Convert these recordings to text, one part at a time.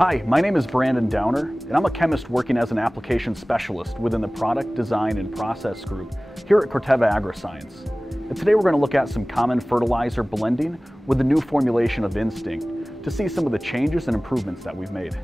Hi, my name is Brandon Downer, and I'm a chemist working as an application specialist within the Product Design and Process Group here at Corteva Agriscience. And today we're going to look at some common fertilizer blending with the new formulation of Instinct to see some of the changes and improvements that we've made.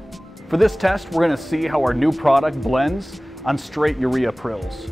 For this test, we're going to see how our new product blends on straight urea prills.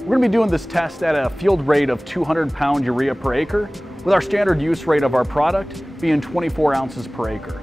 We're going to be doing this test at a field rate of 200 pound urea per acre with our standard use rate of our product being 24 ounces per acre.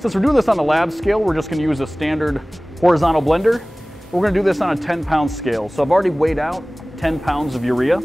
Since we're doing this on a lab scale, we're just going to use a standard horizontal blender. We're going to do this on a 10 pound scale. So I've already weighed out 10 pounds of urea.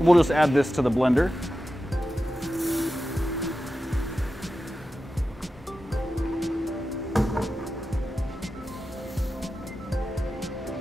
We'll just add this to the blender.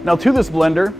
Now to this blender,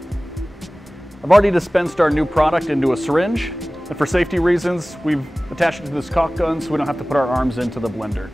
I've already dispensed our new product into a syringe, and for safety reasons, we've attached it to this caulk gun so we don't have to put our arms into the blender.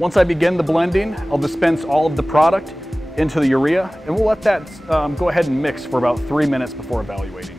Once I begin the blending, I'll dispense all of the product into the urea, and we'll let that um, go ahead and mix for about three minutes before evaluating.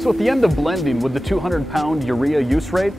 So at the end of blending with the 200 pound urea use rate,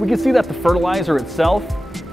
we can see that the fertilizer itself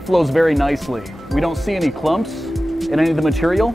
flows very nicely. We don't see any clumps in any of the material.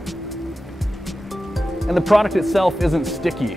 And the product itself isn't sticky.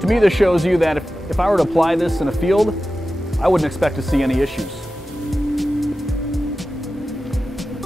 To me, this shows you that if, if I were to apply this in a field, I wouldn't expect to see any issues.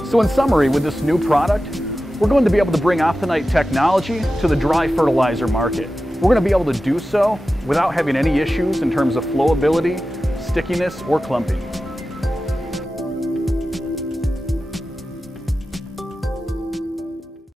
So in summary, with this new product, we're going to be able to bring Optinyte technology to the dry fertilizer market. We're going to be able to do so without having any issues in terms of flowability, stickiness, or clumping.